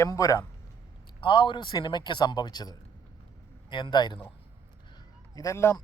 എമ്പുരാൻ. ആ ഒരു സിനിമയ്ക്ക് സംഭവിച്ചത് എന്തായിരുന്നു? ഇതെല്ലാം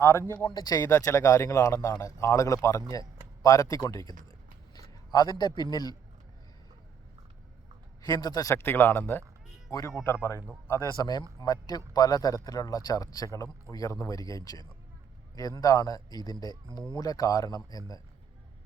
അറിഞ്ഞുകൊണ്ട് ചെയ്ത ചില കാര്യങ്ങളാണെന്നാണ് ആളുകൾ പറഞ്ഞ് പരത്തിക്കൊണ്ടിരിക്കുന്നത്. അതിന്റെ പിന്നിൽ ഹിന്ദുത്വ ശക്തികളാണെന്ന് ഒരു കൂട്ടർ പറയുന്നു. അതേസമയം മറ്റ് പലതരത്തിലുള്ള ചർച്ചകളും ഉയർന്നു വരികയും ചെയ്യുന്നു. എന്താണ് ഇതിന്റെ മൂല കാരണം എന്ന്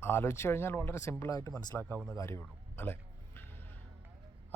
ആലോചിച്ച് കഴിഞ്ഞാൽ വളരെ സിമ്പിളായിട്ട് മനസ്സിലാക്കാവുന്ന കാര്യമുള്ളൂ അല്ലേ?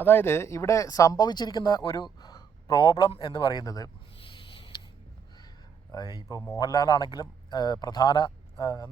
അതായത് ഇവിടെ സംഭവിച്ചിരിക്കുന്ന ഒരു പ്രോബ്ലം എന്ന് പറയുന്നത് ഇപ്പോൾ മോഹൻലാലാണെങ്കിലും പ്രധാന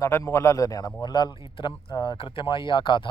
നടൻ മോഹൻലാൽ തന്നെയാണ്. മോഹൻലാൽ ഇത്തരം കൃത്യമായി ആ കഥ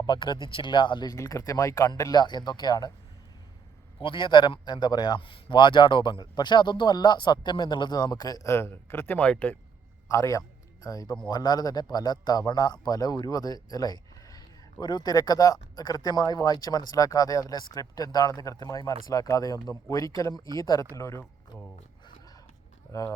അപഗ്രഥിച്ചില്ല അല്ലെങ്കിൽ കൃത്യമായി കണ്ടില്ല എന്നൊക്കെയാണ് പുതിയ തരം എന്താ പറയുക വാചാടോപങ്ങൾ. പക്ഷേ അതൊന്നുമല്ല സത്യം എന്നുള്ളത് നമുക്ക് കൃത്യമായിട്ട് അറിയാം. ഇപ്പം മോഹൻലാൽ തന്നെ പല തവണ പല ഉരുവത് അല്ലേ? ഒരു തിരക്കഥ കൃത്യമായി വായിച്ച് മനസ്സിലാക്കാതെ അതിലെ സ്ക്രിപ്റ്റ് എന്താണെന്ന് കൃത്യമായി മനസ്സിലാക്കാതെ ഒന്നും ഒരിക്കലും ഈ തരത്തിലൊരു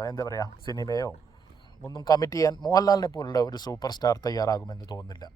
എന്താ പറയുക സിനിമയോ ഒന്നും കമ്മിറ്റ് ചെയ്യാൻ മോഹൻലാലിനെ പോലുള്ള ഒരു സൂപ്പർ സ്റ്റാർ തയ്യാറാകുമെന്ന് തോന്നുന്നില്ല.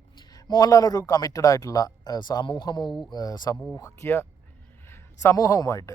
മോഹൻലാൽ ഒരു കമ്മിറ്റഡ് ആയിട്ടുള്ള ആ, സമൂഹമോ ആ, സമൂഹവുമായിട്ട്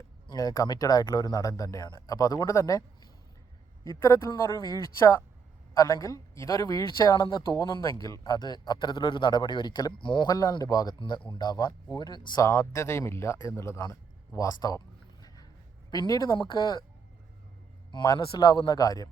കമ്മിറ്റഡ് ആയിട്ടുള്ള ഒരു നടൻ തന്നെയാണ്. അപ്പോൾ അതുകൊണ്ട് തന്നെ ഇത്തരത്തിൽ നിന്നൊരു വീഴ്ച അല്ലെങ്കിൽ ഇതൊരു വീഴ്ചയാണെന്ന് തോന്നുന്നെങ്കിൽ അത് അത്തരത്തിലൊരു നടപടി ഒരിക്കലും മോഹൻലാലിന്റെ ഭാഗത്തു നിന്ന് ഉണ്ടാവാൻ ഒരു സാധ്യതയുമില്ല എന്നുള്ളതാണ് വാസ്തവം. പിന്നീട് നമുക്ക് മനസ്സിലാവുന്ന കാര്യം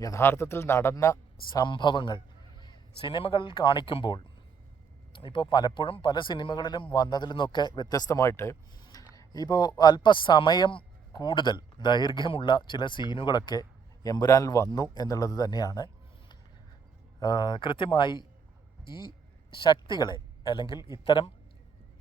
യഥാർത്ഥത്തിൽ നടന്ന സംഭവങ്ങൾ സിനിമകളിൽ കാണിക്കുമ്പോൾ ഇപ്പോൾ പലപ്പോഴും പല സിനിമകളിലും വന്നതിൽ നിന്നൊക്കെ വ്യത്യസ്തമായിട്ട് ഇപ്പോൾ അല്പസമയം കൂടുതൽ ദൈർഘ്യമുള്ള ചില സീനുകളൊക്കെ എമ്പുരാനിൽ വന്നു എന്നുള്ളത് തന്നെയാണ്. കൃത്യമായി ഈ ശക്തികളെ അല്ലെങ്കിൽ ഇത്തരം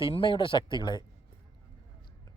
തിന്മയുടെ ശക്തികളെ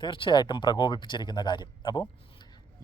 തീർച്ചയായിട്ടും പ്രകോപിപ്പിച്ചിരിക്കുന്ന കാര്യം. അപ്പോൾ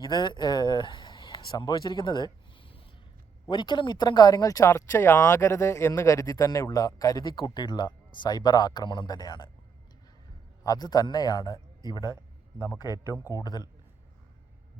ഇത് സംഭവിച്ചിരിക്കുന്നത് ഒരിക്കലും ഇത്തരം കാര്യങ്ങൾ ചർച്ചയാകരുത് എന്ന് കരുതി തന്നെയുള്ള കരുതിക്കുട്ടിയുള്ള സൈബർ ആക്രമണം തന്നെയാണ്. അത് തന്നെയാണ് ഇവിടെ നമുക്ക് ഏറ്റവും കൂടുതൽ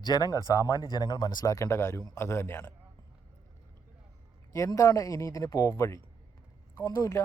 ജനങ്ങൾ സാമാന്യ ജനങ്ങൾ മനസ്സിലാക്കേണ്ട കാര്യവും അത് തന്നെയാണ്. എന്താണ് ഇനി ഇതിന് പോവഴി ഒന്നുമില്ല.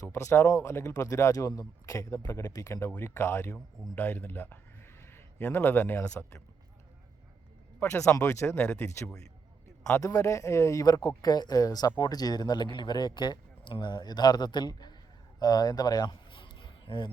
സൂപ്പർ സ്റ്റാറോ അല്ലെങ്കിൽ പൃഥ്വിരാജോ ഒന്നും ഖേദം പ്രകടിപ്പിക്കേണ്ട ഒരു കാര്യവും ഉണ്ടായിരുന്നില്ല എന്നുള്ളത് തന്നെയാണ് സത്യം. പക്ഷേ സംഭവിച്ചത് നേരെ തിരിച്ചുപോയി. അതുവരെ ഇവർക്കൊക്കെ സപ്പോർട്ട് ചെയ്തിരുന്ന അല്ലെങ്കിൽ ഇവരെയൊക്കെ യഥാർത്ഥത്തിൽ എന്താ പറയുക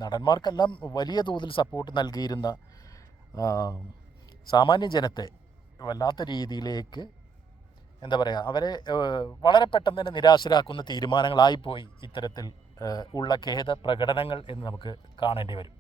നടന്മാർക്കെല്ലാം വലിയ തോതിൽ സപ്പോർട്ട് നൽകിയിരുന്ന സാമാന്യ ജനത്തെ വല്ലാത്ത രീതിയിലേക്ക് എന്താ പറയുക അവരെ വളരെ പെട്ടെന്ന് തന്നെ നിരാശരാക്കുന്ന തീരുമാനങ്ങളായിപ്പോയി ഇത്തരത്തിൽ ഉള്ള ഖേദ പ്രകടനങ്ങൾ എന്ന് നമുക്ക് കാണേണ്ടി വരും.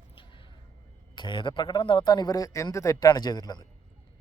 ഖേദ പ്രകടനം നടത്താൻ ഇവർ എന്ത് തെറ്റാണ് ചെയ്തിട്ടുള്ളത്?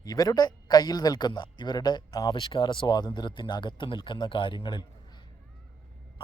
ഇവരുടെ കയ്യിൽ നിൽക്കുന്ന ഇവരുടെ ആവിഷ്കാര സ്വാതന്ത്ര്യത്തിനകത്ത് നിൽക്കുന്ന കാര്യങ്ങളിൽ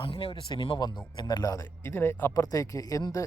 അങ്ങനെ ഒരു സിനിമ വന്നു എന്നല്ലാതെ ഇതിന് അപ്പുറത്തേക്ക് എന്ത്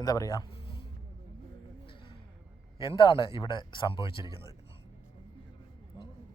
എന്താ പറയുക എന്താണ് ഇവിടെ സംഭവിച്ചിരിക്കുന്നത്?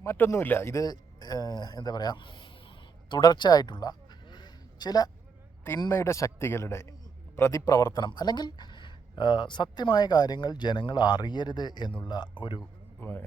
മറ്റൊന്നുമില്ല. ഇത് എന്താ പറയുക തുടർച്ചയായിട്ടുള്ള ചില തിന്മയുടെ ശക്തികളുടെ പ്രതിപ്രവർത്തനം അല്ലെങ്കിൽ സത്യമായ കാര്യങ്ങൾ ജനങ്ങൾ അറിയരുത് എന്നുള്ള ഒരു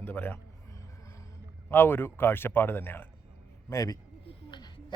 എന്താ പറയുക ആ ഒരു കാഴ്ചപ്പാട് തന്നെയാണ്. മേ ബി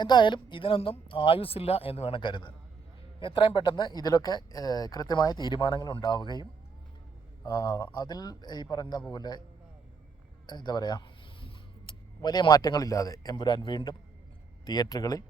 എന്തായാലും ഇതിനൊന്നും ആയുസ്സില്ല എന്ന് വേണം കരുതാൻ. എത്രയും പെട്ടെന്ന് ഇതിലൊക്കെ കൃത്യമായ തീരുമാനങ്ങൾ ഉണ്ടാവുകയും അതിൽ ഈ പറഞ്ഞ പോലെ എന്താ പറയുക വലിയ മാറ്റങ്ങളില്ലാതെ എമ്പുരാൻ വീണ്ടും തിയേറ്ററുകളിൽ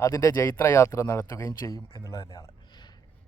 അതിന്റെ ജൈത്രയാത്ര നടത്തുകയും ചെയ്യും എന്നുള്ളത് തന്നെയാണ്.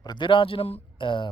പൃഥ്വിരാജിനും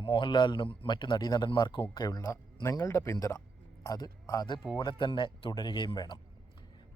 മോഹൻലാലിനും മറ്റു നടീനടന്മാർക്കും ഒക്കെയുള്ള നിങ്ങളുടെ പിന്തുണ അത് അതുപോലെ തന്നെ തുടരുകയും വേണം.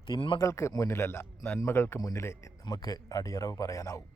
തിന്മകൾക്ക് മുന്നിലല്ല നന്മകൾക്ക് മുന്നിലേ നമുക്ക് അടിയറവ് പറയാനാവും.